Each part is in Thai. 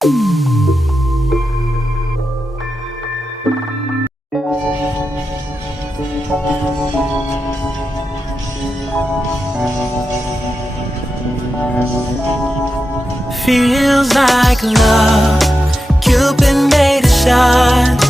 Feels like love. Cupid made a shot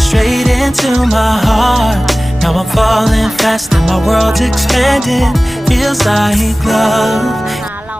straight into my heart. Now I'm falling fast and my world's expanding. Feels like love. นะเรา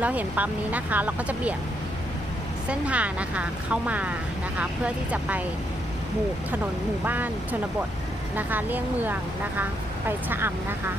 เราเห็นปั๊มนี้นะคะ เราก็จะเบี่ยง เส้นทางนะคะเข้ามานะคะ เพื่อที่จะไปหมู่ถนนหมู่บ้านชนบทนะคะ เลี่ยงเมืองนะคะ ไปชะอำนะคะ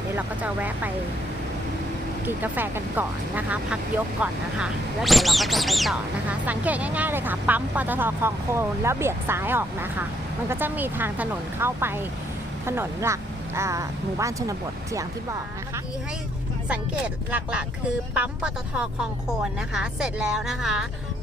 เดี๋ยวเราก็จะแวะไปกินกาแฟกันก่อนนะคะ พักยกก่อนนะคะ แล้วเดี๋ยวเราก็จะไปต่อนะคะ สังเกตง่ายๆเลยค่ะ ปั๊มปตทคลองโคนแล้วเบียงซ้ายออกนะคะ มันก็จะมีทางถนนเข้าไปถนนหลัก หมู่บ้านชนบทอย่างที่บอกนะคะให้สังเกตหลักๆ คือปั๊มปตทคลองโคนนะคะ เสร็จแล้วนะคะ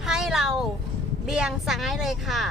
ให้เราเบี่ยงซ้ายเลยค่ะ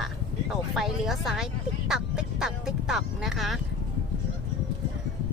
ตบไฟเลี้ยวซ้ายติ๊กตักติ๊กตักติ๊กตักนะคะ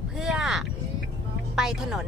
เพื่อไปถนน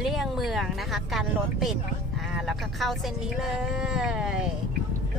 เลี่ยงเมืองนะคะการรถติดอ่าแล้วก็เข้าเส้นนี้เลย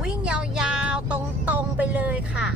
วิ่งยาวๆตรงๆไปเลยค่ะ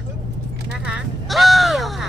นะคะแป๊บเดียวค่ะ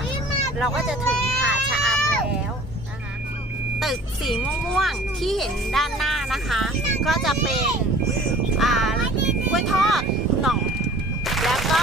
เราก็จะถึงหาดชะอำแล้วนะคะตึกสีม่วงๆที่เห็นด้านหน้านะคะ ก็จะเป็นอ่ากล้วยทอดคุณหน่อง แล้วก็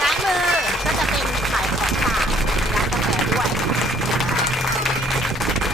ซ้ายมือก็จะเป็นขายของฝากร้านกาแฟด้วยนะคะ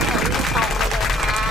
เดี๋ยววิ่งตรงไปเลยค่ะ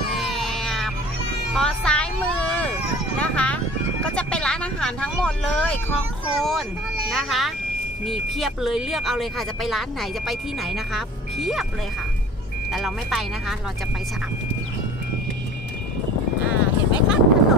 แอบพอซ้ายมือ นะคะ ก็จะเป็นร้านอาหารทั้งหมดเลยคลองโคนนะคะนี่เพียบเลยเลือกเอาเลยค่ะ จะไปร้านไหนจะไปที่ไหนนะคะ เพียบเลยค่ะ แต่เราไม่ไปนะคะ เราจะไปชะอำเห็นไหมคะถนน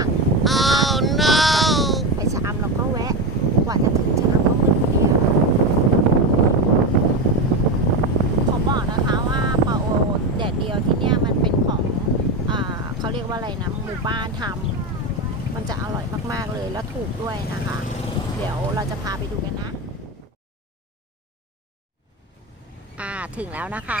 าถึงแล้วนะคะ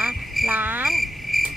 ร้าน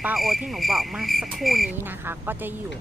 ปาโอที่หนูบอกมาสักครู่นี้นะคะ ก็จะอยู่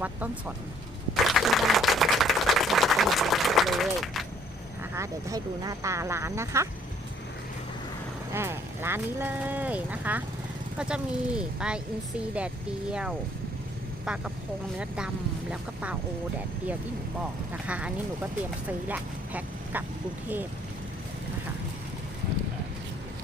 วัดต้นสนที่จังหวัดเลยนะคะเดี๋ยวจะให้ดูหน้าตาร้านนะคะร้านนี้เลยนะคะ ก็จะมีปลาอินทรีแดดเดียวปลากระพงเนื้อดำแล้วก็ปลาโอแดดเดียวที่หนูบอกนะคะ อันนี้หนูก็เตรียมซื้อแหละแพ็คกลับกรุงเทพ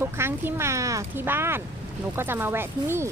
ทุกครั้งที่มาที่บ้าน หนูก็จะมาแวะที่นี่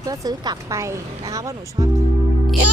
เพื่อซื้อกลับไปนะคะเพราะหนูชอบกิน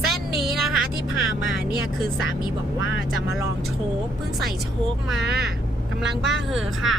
เส้นนี้นะคะที่พามาเนี่ยคือสามีบอกว่าจะมาลองโชคเพิ่งใส่โชคมากำลังบ้าเหอะค่ะ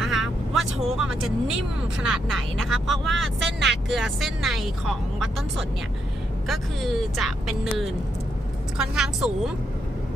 นะคะว่าโชคมันจะนิ่มขนาดไหนนะคะ เพราะว่าเส้นนาเกลือเส้นในของวัดต้นสนเนี่ยก็คือจะเป็นเนิน ค่อนข้างสูง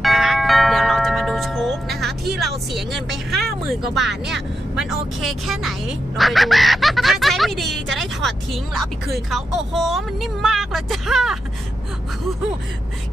นะคะเดี๋ยวเราจะมาดูโชคนะคะ ที่เราเสียเงินไป 5 0,000กว่าบาทเนี่ย มันโอเคแค่ไหน เราไปดูนะถ้าใช้ไม่ดีจะได้ถอดทิ้งแล้วเอาไปคืนเขาโอ้โห มันนิ่มมากเลยจ้า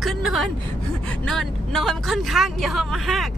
ขึ้นเนินเนินเนินค่อนข้างเยอะมาก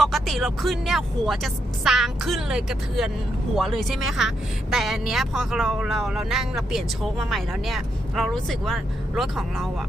ปกติเราขึ้นเนี่ยหัวจะซางขึ้นเลยกระเทือนหัวเลยใช่ไหมคะ แต่อันเนี้ยพอเราเราเรานั่งเราเปลี่ยนโชคมาใหม่แล้วเนี่ย เรารู้สึกว่ารถของเราอะ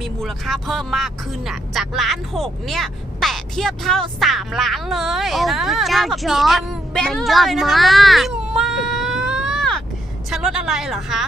มีมูลค่าเพิ่มมากขึ้นอะ จากล้านหกเนี่ย แตะเทียบเท่าสามล้านเลยโอ้นะพระเจ้าท่กับจอร์จ BM Benz มันเลยอดนะคะมากมันนิ่มมากฉันรถอะไรเหรอคะ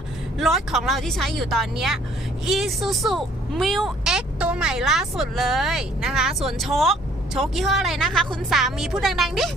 รถของเราที่ใช้อยู่ตอนเนี้ย Isuzu m i l X ตัวใหม่ล่าสุดเลยนะคะ ส่วนโชคโชคยี่ห้ออะไรนะคะ คุณสามีพูดดังๆดิ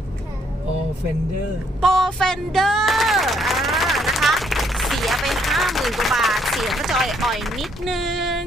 โอเฟนเดอร์โปรเฟนเดอร์ ห้าหมื่นกว่าบาท เสียงก็จะอ่อยๆนิดนึง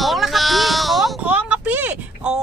โค้งแล้วครับพี่โค้งโค้งครับพี่ โอ้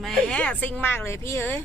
แม่ซิ่งมากเลยพี่เอ้ย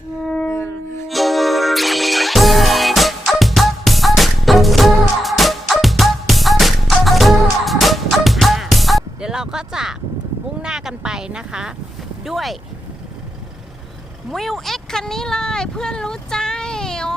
เดี๋ยวเราก็จะมุ่งหน้ากันไปนะคะ ด้วยมิวเอ็กคันนี้เลยเพื่อนรู้ใจ โอ้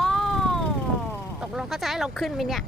ตกลงเขาจะให้เราขึ้นไปเนี่ย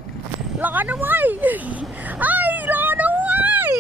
รอนะเว้ยเฮ้ยรอนะเว้ย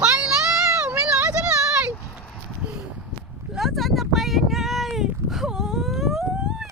ไปแล้ว ไม่รอนฉันเลย แล้วฉันจะไปยังไงโอ้ย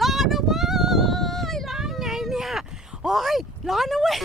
รอนะเว้ยรอยังไงเนี่ยโอ้ยรอนะเว้ย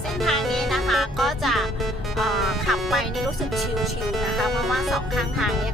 เส้นทางนี้นะคะก็จะขับไปนี่รู้สึกชิลๆนะคะ เพราะว่าสองข้างทางเนี้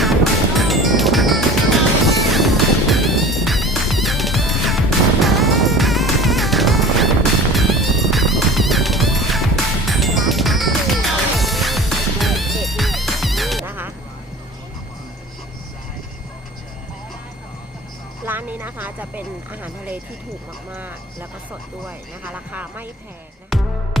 านนี้นะคะจะเป็นอาหารทะเลที่ถูกมากๆ แล้วก็สดด้วยนะคะ ราคาไม่แพงนะคะ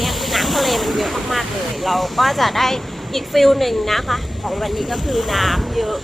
เนี่ยน้ำทะเลมันเยอะมากๆเลย เราก็จะได้อีกฟิลหนึ่งนะคะ ของวันนี้ก็คือน้ำเยอะ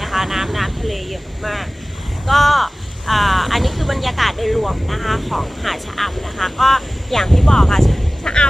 นะคะน้ำน้ำทะเลเยอะมาก ก็ออันนี้คือบรรยากาศโดยรวมนะคะของหาดชะอำนะคะ ก็อย่างที่บอกค่ะชะอ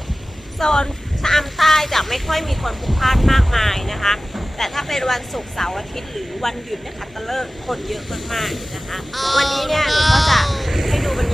ำโซนชะอำใต้จะไม่ค่อยมีคนพลุกพล่านมากมายนะคะ แต่ถ้าเป็นวันศุกร์เสาร์อาทิตย์หรือวันหยุดเนะคะตะเลิกคนเยอะมากๆนะคะ วันนี้เนี่ยหนูก็จะให้ดูบรร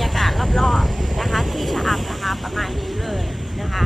ยากาศ รอบๆนะคะ ที่ชะอำนะคะประมาณนี้เลยนะคะ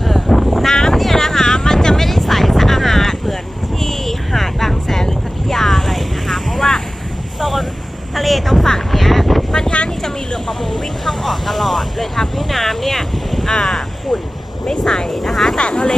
เออน้ำเนี่ยนะคะมันจะไม่ได้ใสสะอาดเหมือนที่หาดบางแสนหรือพัทยาอะไรนะคะ เพราะว่าโซนทะเลตรงฝั่งเนี้ยค่อนข้างที่จะมีเรือประมงวิ่งเข้าออกตลอด เลยทำให้น้ำเนี่ยอ่าขุ่นไม่ใสนะคะ แต่ทะเล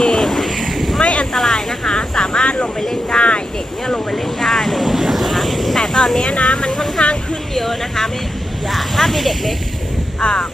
ไม่อันตรายนะคะ สามารถลงไปเล่นได้ เด็กเนี่ยลงไปเล่นได้เลยนะคะแต่ตอนนี้นะมันค่อนข้างขึ้นเยอะนะคะไม่อย่าถ้ามีเด็กเล็ก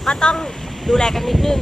ก็ต้องดูแลกันนิดนึง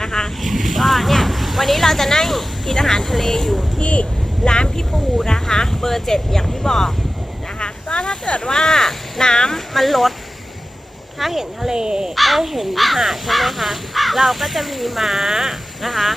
นะคะก็เนี่ยวันนี้เราจะนั่งกินอาหารทะเลอยู่ที่ร้านพี่ปูนะคะ เบอร์เจ็ดอย่างที่บอกนะคะก็ถ้าเกิดว่าน้ำมันลด ถ้าเห็นทะเลก็เห็นหาดใช่ไหมคะเราก็จะมีม้านะคะ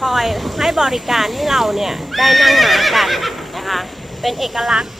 คอยให้บริการให้เราเนี่ยได้นั่งม้ากันนะคะ เป็นเอกลักษณ์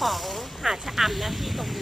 ของหาดชะอำนะที่ตรงนี้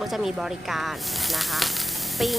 ก็จะมีบริการนะคะ ปิ้ง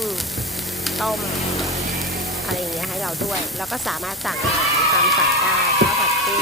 ต้ม อะไรอย่างเงี้ยให้เราด้วย แล้วก็สามารถสั่งอาหารตามสั่งได้ข้าวผัดปู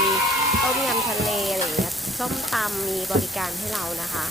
ต้มยำทะเลอะไรอย่างเงี้ยส้มตำมีบริการให้เรานะคะ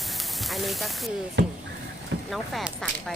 อันนี้ก็คือสิ่งน้องแฝดสั่งไป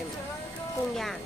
กุ้งย่าง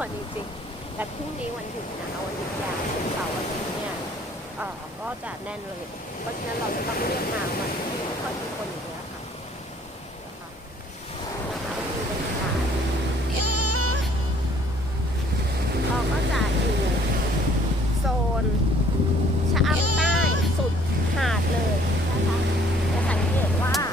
่อนจริงๆ แต่พรุ่งนี้วันหยุดนะคะวันหยุดยาวศุกร์เสาร์อาทิตย์เนี่ยเอ่อก็จะแน่นเลย เพราะฉะนั้นเราจะต้องเลือกมาวันที่ไม่ค่อยมีคนอย่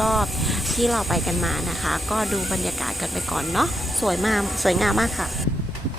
รอบๆ ที่เราไปกันมานะคะ ก็ดูบรรยากาศกันไปก่อนเนาะสวยมากสวยงามมากค่ะ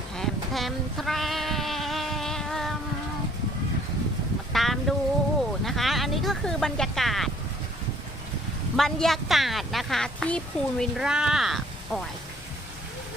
แทมแทมแทมมาตามดูนะคะ อันนี้ก็คือบรรยากาศ บรรยากาศนะคะที่พูลวินร่าโอ้ย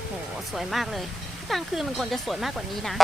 โหสวยมากเลยกลางคืนมันควรจะสวยมากกว่านี้นะ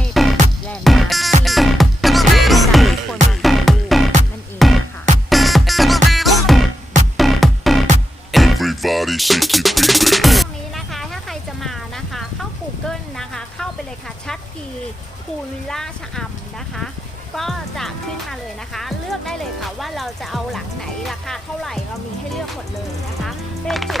จะเอาหลังไหนราคาเท่าไหร่เรามีให้เลือกหมดเลยนะคะเป็นจุด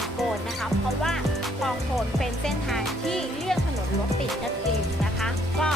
องโคนนะคะ เพราะว่าคลองโคนเป็นเส้นทางที่เลี่ยงถนนรถติดนั่นเองนะคะ ก็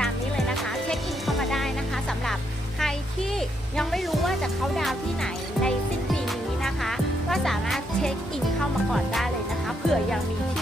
ตามนี้เลยนะคะเช็คอินเข้ามาได้นะคะ สำหรับใครที่ยังไม่รู้ว่าจะเข้าดาวที่ไหนในสิ้นปีนี้นะคะ ก็สามารถเช็คอินเข้ามาก่อนได้เลยนะคะเผื่อยังมีที่